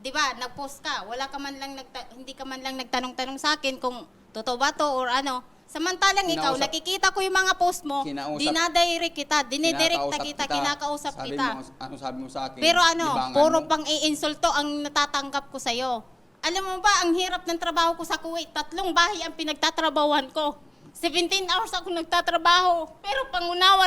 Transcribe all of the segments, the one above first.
di ba, nag-post ka, wala ka man lang nagta- hindi ka man lang nagtanong-tanong sa akin kung totoo ba to or ano. Samantalang ikaw, Kinausap- nakikita ko yung mga post mo, Kinausap- dinadirect kita, dinidirect Kinakausap kita, kinakausap sabi kita. Mo, ano sabi mo sa akin? Pero ano, libangan puro mo. pang iinsulto ang natatanggap ko sa'yo. Alam mo ba, ang hirap ng trabaho ko sa Kuwait, tatlong bahay ang pinagtatrabawan ko. 17 hours ako nagtatrabaho. Pero pangunawa,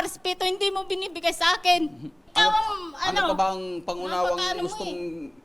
respeto, hindi mo binibigay sa akin. Ikaw ang, ano, ano, ka bang pangunawang napakaano mo gustong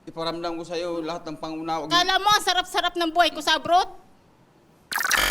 iparamdam ko sa'yo lahat ng pangunawa? Kala mo, ang sarap-sarap ng buhay ko sa abroad?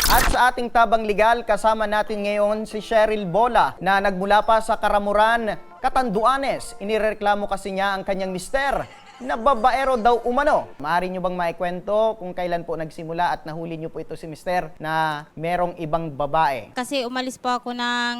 At sa ating tabang legal, kasama natin ngayon si Cheryl Bola na nagmula pa sa Karamuran, Katanduanes. Inireklamo kasi niya ang kanyang mister na babaero daw umano. Maaari nyo bang maikwento kung kailan po nagsimula at nahuli nyo po ito si mister na merong ibang babae? Kasi umalis po ako ng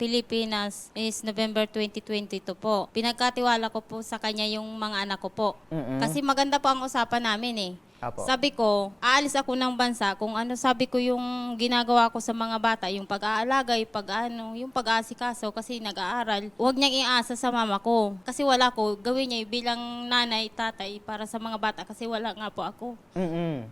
Pilipinas is November 2022 po. Pinagkatiwala ko po sa kanya yung mga anak ko po. Mm-mm. Kasi maganda po ang usapan namin eh. Apo. Sabi ko, aalis ako ng bansa kung ano sabi ko yung ginagawa ko sa mga bata, yung pag-aalaga, yung pag-ano, yung pag-aasikaso kasi nag-aaral. Huwag niyang iasa sa mama ko. Kasi wala ko, gawin niya bilang nanay, tatay para sa mga bata kasi wala nga po ako. Mm-mm.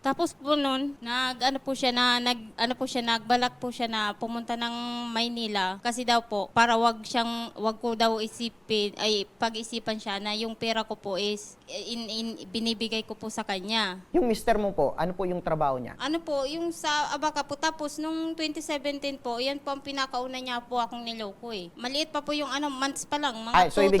Tapos po noon, nag ano po siya na nag ano po siya nagbalak po siya na pumunta ng Maynila kasi daw po para wag siyang wag ko daw isipin ay pag-isipan siya na yung pera ko po is in, in binibigay ko po sa kanya. Yung mister mo po, ano po yung trabaho niya? Ano po, yung sa Abaca po, tapos nung 2017 po, yan po ang pinakauna niya po akong niloko eh. Maliit pa po yung ano, months pa lang, mga Ay, so 2 ibig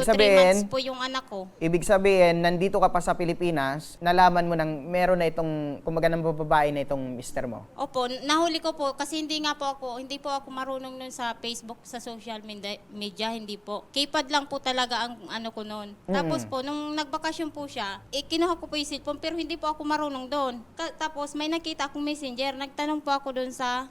to 3 sabihin- months po yung anak ko. Ibig sabihin, nandito ka pa sa Pilipinas, nalaman mo nang meron na itong, kumaga ng babae na itong mister mo. Opo, nahuli ko po kasi hindi nga po ako, hindi po ako marunong nun sa Facebook, sa social media, media hindi po. Keypad lang po talaga ang ano ko noon. Tapos po, nung nagbakasyon po siya, eh, kinuha ko po yung cellphone pero hindi po ako marunong doon. Ka- tapos may nakita akong messenger, nagtanong po ako doon sa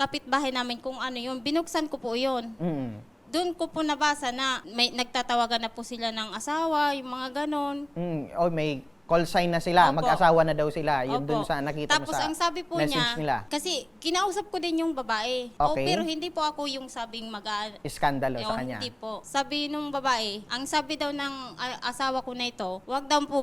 kapitbahay namin kung ano yun. Binuksan ko po yun. Mm. Doon ko po nabasa na may nagtatawagan na po sila ng asawa, yung mga ganon. Mm, oh, may call sign na sila, Opo. mag-asawa na daw sila. Yun Opo. dun sa nakita Tapos mo sa ang sabi po message niya, nila. kasi kinausap ko din yung babae. O, Okay. pero hindi po ako yung sabing mag Iskandalo o, sa kanya. Hindi po. Sabi nung babae, ang sabi daw ng a- asawa ko na ito, wag daw po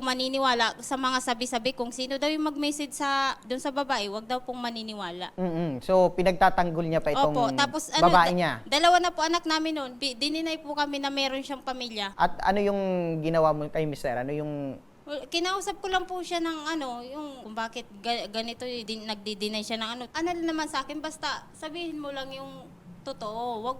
maniniwala sa mga sabi-sabi kung sino daw yung mag-message sa doon sa babae, wag daw pong maniniwala. Mm-mm. So, pinagtatanggol niya pa itong Opo, tapos ano, babae da- niya. dalawa na po anak namin noon. Bi- Dininay po kami na meron siyang pamilya. At ano yung ginawa mo kay mister? Ano yung... Well, Kinausap ko lang po siya ng ano, yung kung bakit ga- ganito, din, nagdi-deny siya ng ano. Ano lang naman sa akin, basta sabihin mo lang yung totoo. Wag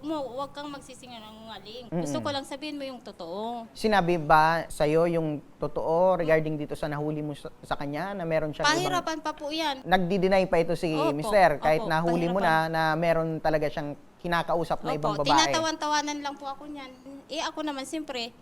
mo, wag kang magsisinungaling. Gusto ko lang sabihin mo yung totoo. Sinabi ba sa'yo yung totoo regarding dito sa nahuli mo sa, sa kanya na meron siyang ibang... Pahirapan pa po yan. Nagdi-deny pa ito si Opo, mister kahit opo, nahuli mo na na meron talaga siyang kinakausap na ibang babae. tinatawan-tawanan lang po ako niyan. Eh ako naman, siyempre,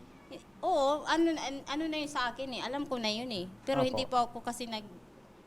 oo, ano, an- ano na yun sa akin eh. Alam ko na yun eh. Pero Opo. hindi po ako kasi nag,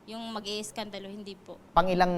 yung mag iskandalo hindi po. Pang ilang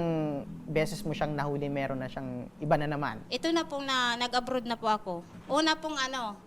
beses mo siyang nahuli, meron na siyang iba na naman. Ito na pong na, nag-abroad na po ako. Una pong ano,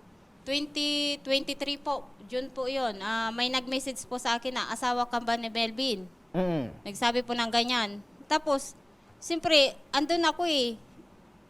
2023 po, June po yun. Ah, may nag-message po sa akin na asawa ka ba ni Melvin? Mm. Nagsabi po ng ganyan. Tapos, siyempre, andun ako eh.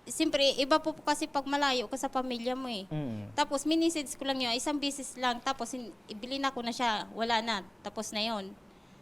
Siyempre, iba po kasi pag malayo ka sa pamilya mo eh. Mm. Tapos, miniseeds ko lang yun, isang bisis lang. Tapos, ibili na ko na siya. Wala na. Tapos na yon.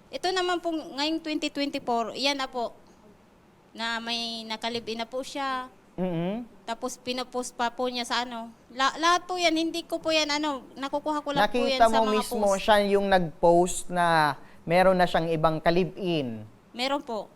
Ito naman po, ngayong 2024, yan na po. Na may nakalibin na po siya. Mm-mm. Tapos, pinapost pa po niya sa ano. La- lahat po yan, hindi ko po yan ano. Nakukuha ko lang po yan Nakita sa mo mga mismo post. siya yung nag-post na meron na siyang ibang kalib-in. Meron po.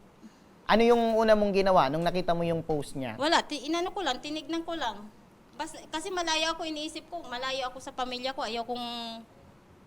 Ano yung una mong ginawa nung nakita mo yung post niya? Wala, ti- inano ko lang, tinignan ko lang. Bas, kasi malayo ako, iniisip ko, malayo ako sa pamilya ko. Ayaw kong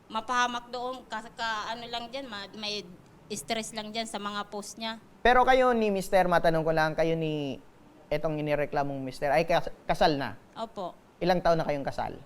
mapahamak doon. Kasi ka, ano lang dyan, ma- may stress lang dyan sa mga post niya. Pero kayo ni Mister, matanong ko lang, kayo ni etong inireklamong Mister, ay kas- kasal na. Opo. Ilang taon na kayong kasal?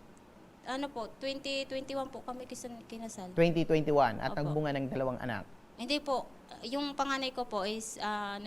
Ano po, 2021 po kami kisan, kinasal. 2021 at Opo. nagbunga ng dalawang anak. Hindi po, yung panganay ko po is ah,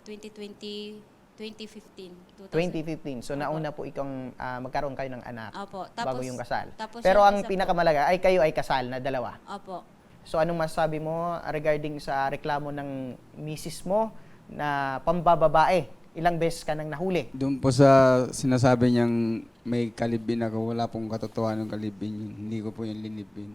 2020, 2015. 2000. 2015. So nauna po ikong ah, magkaroon kayo ng anak Opo. bago yung kasal. Tapos Pero yung ang isa po- pinakamalaga ay kayo ay kasal na dalawa. Opo. So anong masasabi mo regarding sa reklamo ng misis mo na pambababae? Ilang beses ka nang nahuli? Doon po sa sinasabi niyang may kalibin ako, wala pong katotohanan ng kalibin. Hindi ko po yung linibin.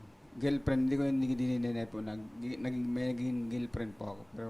Girlfriend, hindi ko hindi dininay po. Nag, naging, may naging girlfriend po ako. Pero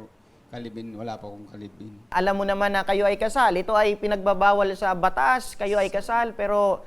kalibin, wala pa akong kalibin. Alam mo naman na kayo ay kasal. Ito ay pinagbabawal sa batas. Kayo ay kasal, pero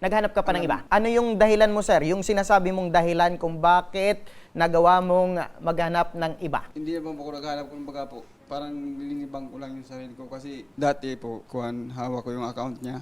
naghanap ka pa ng iba. Ano yung dahilan mo, sir? Yung sinasabi mong dahilan kung bakit nagawa mong maghanap ng iba. Hindi naman po ako naghanap kung baga po. Parang linibang ko lang yung sarili ko kasi dati po, kuhan, hawak ko yung account niya.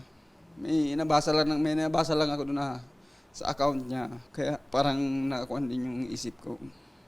May nabasa lang, ng- may nabasa lang ako doon na sa account niya. Kaya parang nakakuhan din yung isip ko.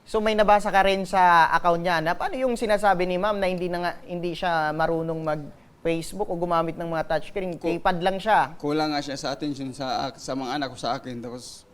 So may nabasa ka rin sa account niya na paano yung sinasabi ni ma'am na hindi na nga, hindi siya marunong mag Facebook o gumamit ng mga touchscreen. Keypad lang siya. Kulang nga siya sa attention sa, sa mga anak ko sa akin. Tapos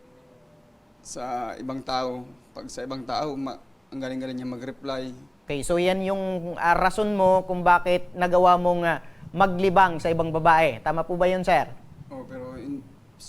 sa ibang tao, pag sa ibang tao, ma- ang galing-galing niya mag-reply. Okay, so yan yung ah, rason mo kung bakit nagawa mong ah, maglibang sa ibang babae. Tama po ba yun, sir? Oh, pero in-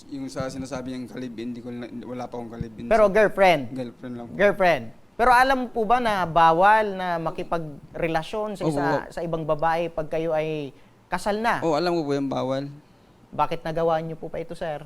yung sa sinasabi niyang kalibin, hindi ko na- wala pa akong kalibin. Pero sa girlfriend. girlfriend lang. po. Girlfriend. Pero alam po ba na bawal na makipagrelasyon sa, isa, Opo. sa ibang babae pag kayo ay kasal na? Oh, alam ko po yung bawal. Bakit nagawa niyo po pa ito, sir?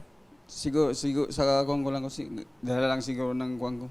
Siguro, siguro, sa kuwan ko lang ko, sig- dala lang siguro ng kuwan ko.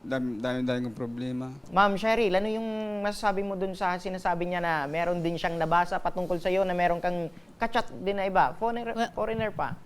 Dami, dami, dami kong problema. Ma'am Cheryl, ano yung masasabi mo dun sa sinasabi niya na meron din siyang nabasa patungkol sa iyo na meron kang kachat din na iba? Foreigner, foreigner pa.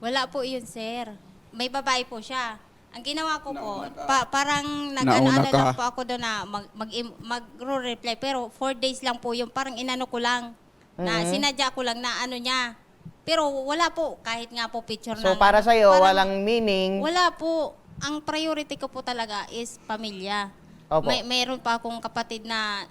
Wala po yun, sir. May babae po siya. Ang ginawa ko po, Nauna ka. pa, parang Nauna nag-ano ka. lang po ako doon na mag, mag, mag-reply. Pero four days lang po yung parang inano ko lang. Na Mhm. sinadya ko lang na ano niya. Pero wala po, kahit nga po picture So na. para sa iyo parang walang meaning. Wala po. Ang priority ko po talaga is pamilya. Opo. May meron pa akong kapatid na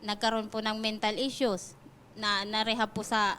nagkaroon po ng mental issues na narehab po sa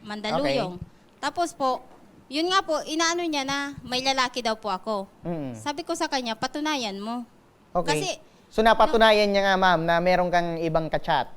Mandaluyong. Tapos po, yun nga po, inaano niya na may lalaki daw po ako. Mm. Sabi ko sa kanya, patunayan mo. Okay. Kasi so napatunayan niya nga ma'am na meron kang ibang kachat.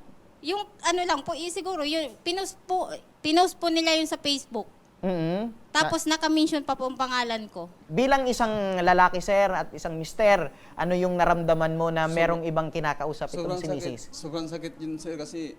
yung ano lang po, eh, siguro, yun, pinost po, pinost po nila yun sa Facebook. mm Tapos naka-mention pa po ang pangalan ko. Bilang isang lalaki sir at isang mister, ano yung naramdaman mo na So- merong ibang kinakausap itong si sakit, Mrs.? sobrang sakit yun sir kasi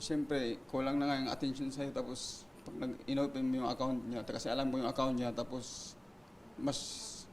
siyempre kulang na nga yung attention sa'yo tapos pag nag-inopen mo yung account niya kasi alam mo yung account niya tapos mas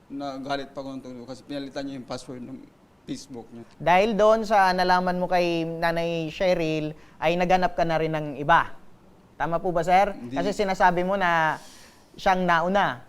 nagalit pa ko nung kasi pinalitan niya yung password ng Facebook niya. Dahil doon sa nalaman mo kay Nanay Cheryl, ay naganap ka na rin ng iba. Tama po ba, sir? Hindi. Kasi sinasabi mo na siyang nauna.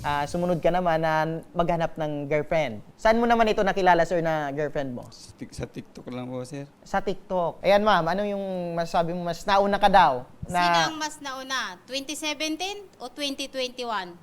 Ah, sumunod ka naman na maghanap ng girlfriend. Saan mo naman ito nakilala, sir, na girlfriend mo? Sa Tik- Sa TikTok lang po sir. Sa TikTok. Ayan, ma'am, ano yung masasabi mo? Mas nauna ka daw. Sino Na, ang mas nauna? 2017 o 2021?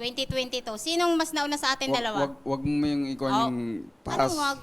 2022. Sinong mas nauna sa atin Wag, dalawa? wag, wag mo yung ikuha Oh. yung past. Anong wag?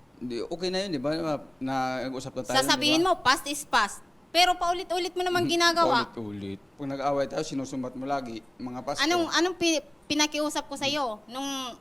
Okay na yun, di ba? Na nag-usap na tayo. Sasabihin mo, past is past. Pero paulit-ulit mo naman ginagawa. Ulit-ulit. Pag nag-away tayo, sinusumbat mo lagi. Mga pasto. Anong anong pi- pinakiusap ko sa iyo nung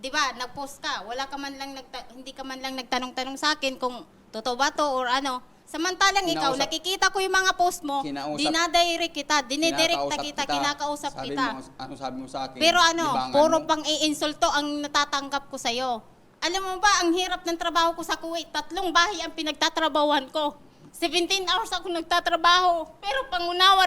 'di ba, nag-post ka, wala ka man lang nagta- hindi ka man lang nagtanong-tanong sa akin kung totoo ba to or ano. Samantalang ikaw, Kinausap- nakikita ko yung mga post mo, Kinausap- dinadirect kita, dinidirect Kinakausap kita, kinakausap sabi kita. Mo, ano sabi mo sa akin? Pero ano, libangan puro mo. pang iinsulto ang natatanggap ko sa'yo. Alam mo ba, ang hirap ng trabaho ko sa Kuwait, tatlong bahay ang pinagtatrabawan ko. 17 hours ako nagtatrabaho. Pero pangunawa,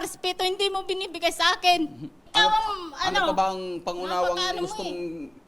respeto, hindi mo binibigay sa akin. Ikaw ang, ano, ano, pa ba ang pangunawang napakaano mo gustong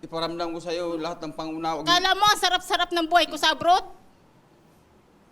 iparamdam ko sa'yo? Lahat ng pangunawa. Kala mo, ang sarap-sarap ng buhay ko sa abroad?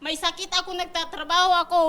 May sakit ako, nagtatrabaho ako.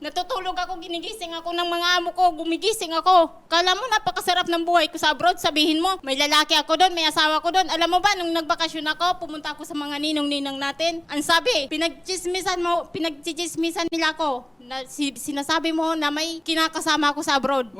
Natutulog ako, ginigising ako ng mga amo ko, gumigising ako. Kala mo, napakasarap ng buhay ko sa abroad. Sabihin mo, may lalaki ako doon, may asawa ko doon. Alam mo ba, nung nagbakasyon ako, pumunta ako sa mga ninong-ninang natin. Ang sabi, pinagchismisan mo, pinagchichismisan nila ako. Na, si, sinasabi mo na may kinakasama ako sa abroad.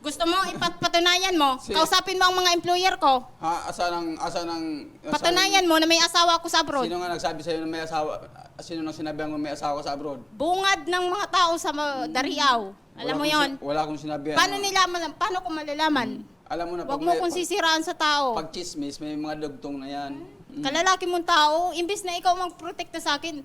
Gusto mo, ipatpatunayan mo, Si- kausapin mo ang mga employer ko. Ha? Asa ng, asa ng... asa Patunayan mo na may asawa ako sa ng- abroad. Sino nga nagsabi sa'yo na may asawa? Sino nang sinabi mo may asawa sa abroad? Bungad ng mga tao sa ma- Dariao. Alam Wala mo kong yon? si- Wala akong sinabi. Paano ano. nilaman? Paano ko malalaman? Alam mo na, Huwag mo may- pag, sisiraan sa tao. pag chismis, may mga dugtong na yan. Mm. Kalalaki mong tao, imbis na ikaw magprotekta sa akin,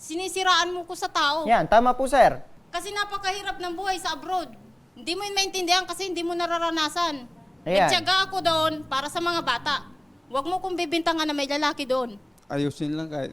sinisiraan mo ko sa tao. yan, tama po, sir. Kasi napakahirap ng buhay sa abroad. Hindi mo yun maintindihan kasi hindi mo nararanasan. Ayan. Nagtyaga ako doon para sa mga bata. Huwag mo kong bibintangan na may lalaki doon. Ayusin lang kahit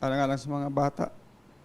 para nga lang sa mga bata.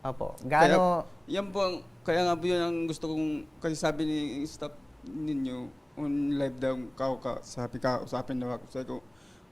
Opo. Gaano, Kaya, yan po ang, kaya nga po yun ang gusto kong, kasi sabi ni staff ninyo, on live daw, kao ka, sabi ka, usapin daw ako. Sabi ko,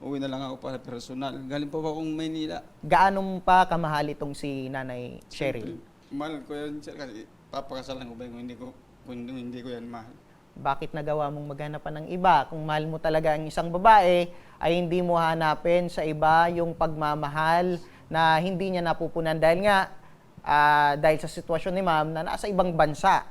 uwi na lang ako para personal. Galing pa po akong Maynila. Gaano pa kamahal itong si Nanay Cheryl? Mahal ko yan sir kasi papakasalan ko ba yun hindi ko, kung hindi ko yan mahal. Bakit nagawa mong maghanapan ng iba? Kung mahal mo talaga ang isang babae, ay hindi mo hanapin sa iba yung pagmamahal na hindi niya napupunan dahil nga ah, dahil sa sitwasyon ni ma'am na nasa ibang bansa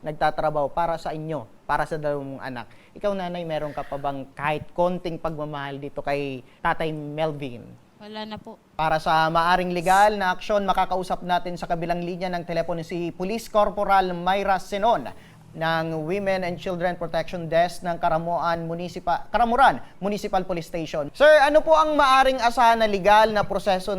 nagtatrabaho para sa inyo, para sa dalawang mong anak. Ikaw nanay, meron ka pa bang kahit konting pagmamahal dito kay Tatay Melvin? Wala na po. Para sa maaring legal na aksyon, makakausap natin sa kabilang linya ng telepono si Police Corporal Myra Senon ng Women and Children Protection Desk ng Karamuan Municipal Karamuran Municipal Police Station. Sir, ano po ang maaring asahan na legal na proseso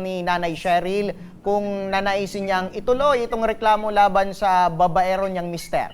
ni Nanay Cheryl kung nanaisin niyang ituloy itong reklamo laban sa babaero niyang mister?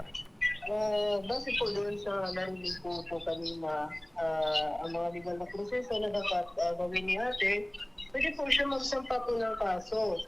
Uh, base po doon sa narinig po po kanina, ah, ang mga legal na proseso na dapat ah, gawin ni ate, pwede po siya magsampa po ng kaso.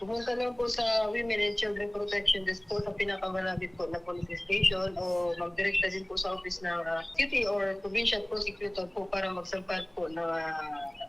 Pumunta lang po sa Women and Children Protection Desk po sa pinakamalapit po na police station o magdirekta din po sa office ng ah, city or provincial prosecutor po para magsampa po ng ah,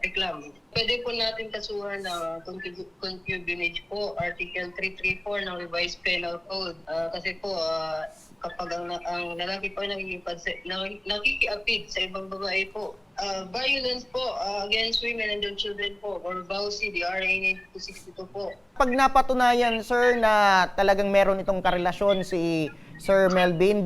reklamo. Pwede po natin kasuhan ng concubi- concubinage po, Article 334 ng Revised Penal Code. Ah, kasi po, ah, kapag ang, ang lalaki po ay nakikipag, nak- nakikiapid sa ibang babae po, ah, violence po ah, against women and their children po, or VAUSI, the RA 262 po. Pag napatunayan, sir, na talagang meron itong karelasyon si Sir Melvin,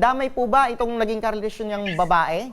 damay po ba itong naging karelasyon niyang babae?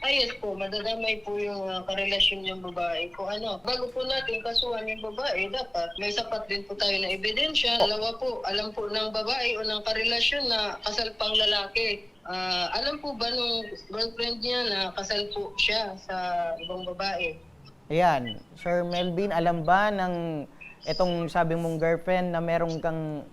Ay, yes po, madadamay po yung uh, karelasyon yung babae ko. Ano, bago po natin kasuhan yung babae, dapat may sapat din po tayo na ebidensya. Dalawa po, alam po ng babae o ng karelasyon na kasal pang lalaki. Ah, alam po ba nung girlfriend niya na kasal po siya sa ibang babae? Ayan, Sir Melvin, alam ba ng itong sabi mong girlfriend na merong kang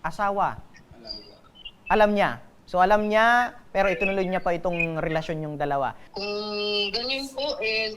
asawa? Alam niya. So alam niya, pero itinuloy niya pa itong relasyon yung dalawa. Kung ganyan po, eh,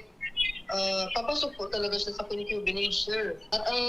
ah, papasok po talaga siya sa concubinage, sir. At ang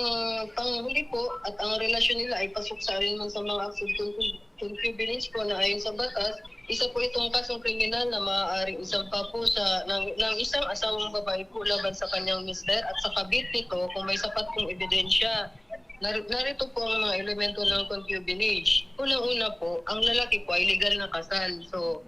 panghuli po, at ang relasyon nila ay pasok sa rin man sa mga acts of concu- concubinage po na ayon sa batas, isa po itong kasong kriminal na maaaring isang pa po sa, ng, ng isang asawang babae po laban sa kanyang mister at sa kabit nito kung may sapat pong ebidensya. Nar- narito po ang mga elemento ng concubinage. Unang-una po, ang lalaki po ay legal na kasal. So,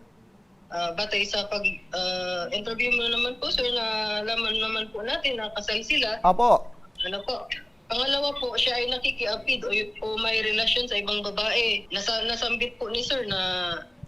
Ah, batay sa pag-interview mo naman po, sir, na laman naman po natin na kasal sila. Opo. Ano po? Pangalawa po, siya ay nakikiapid o, o may relasyon sa ibang babae. Nasa, nasambit po ni sir na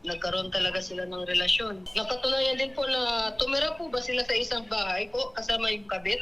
nagkaroon talaga sila ng relasyon. Napatunayan din po na tumira po ba sila sa isang bahay po kasama yung kabit?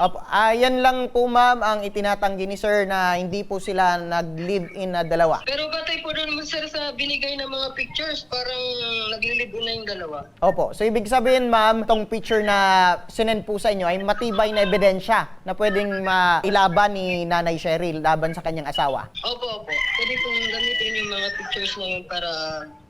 Opo. Ayan lang po ma'am ang itinatanggi ni Sir na hindi po sila nag-live-in na dalawa. Pero batay po doon sir sa binigay ng mga pictures, parang naglilib na yung dalawa. Opo. So ibig sabihin ma'am, itong picture na sinend po sa inyo ay matibay na ebidensya na pwedeng mailaban ni Nanay Cheryl laban sa kanyang asawa. Opo, opo. Pwede pong gamitin yung mga pictures na yun para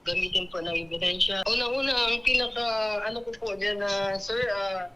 gamitin po ng ebidensya. Unang-una, ang pinaka, ano ko po dyan na, sir, ah,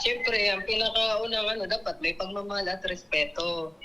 Siyempre, ang pinakaunang ano, dapat may pagmamahal at respeto.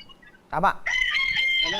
Tama. Ano?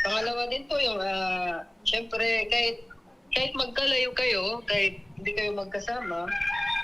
Pangalawa din po yung, ah, siyempre, kahit, kahit magkalayo kayo, kahit hindi kayo magkasama,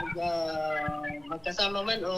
mag, ah, magkasama man o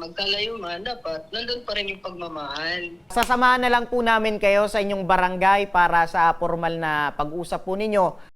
magkalayo man, dapat nandun pa rin yung pagmamahal. Sasamahan na lang po namin kayo sa inyong barangay para sa formal na pag-usap po ninyo